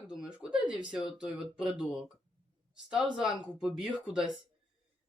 Як думаєш, куди дівся от той от придурок? Встав зранку, побіг кудись.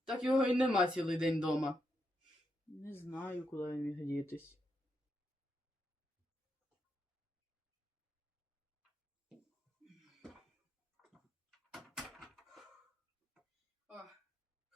Так його і нема цілий день дома. Не знаю, куди він міг дітись.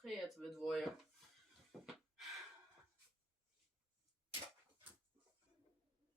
Привіт ви двоє.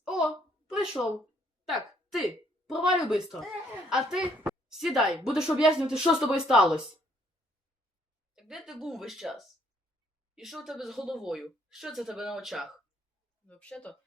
О, прийшов. Так, ти, провалюй бистро. А ти сідай, будеш об'яснювати, що з тобою сталося. Так де ти був весь час? І що в тебе з головою? Що це в тебе на очах? Взагалі-то,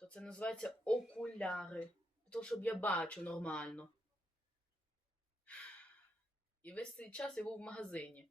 то це називається окуляри. Того, щоб я бачу нормально. І весь цей час я був в магазині.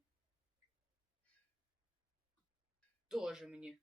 Тоже мені.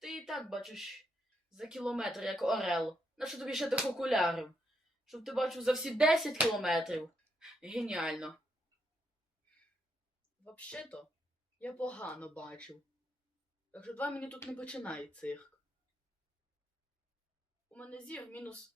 Ти і так бачиш за кілометр, як орел. Нащо тобі ще тих окулярів? Щоб ти бачив за всі 10 кілометрів. Геніально. Взагалі-то, я погано бачив. Так що давай мені тут не починай цирк. У мене зір мінус.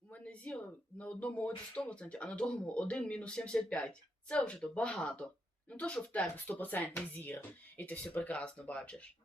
У мене зір на одному оці 100%, а на другому 1 мінус 75. Це вже то багато. Не то, що в тебе 100% зір, і ти все прекрасно бачиш.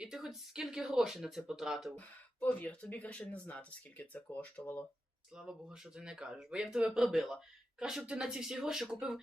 І ти хоч скільки грошей на це потратив? Повір, тобі краще не знати, скільки це коштувало. Слава Богу, що ти не кажеш, бо я б тебе пробила. Краще б ти на ці всі гроші купив.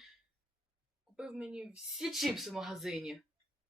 Купив мені всі чіпси в магазині.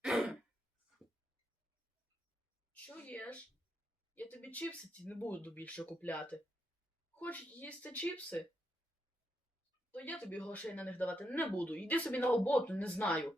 Чуєш? Я тобі чіпси ці не буду більше купляти. Хочеш їсти чіпси? То я тобі грошей на них давати не буду. Йди собі на роботу, не знаю.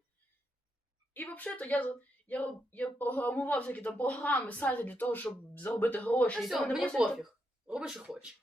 І взагалі-то я, за- я, я програмував всякі там програми, сайти для того, щоб заробити гроші. Та і тому мені мені пофіг. Роби, що хочеш.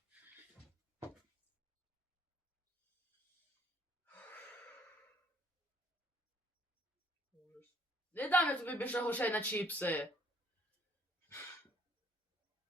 Не дам я тобі більше грошей на чіпси.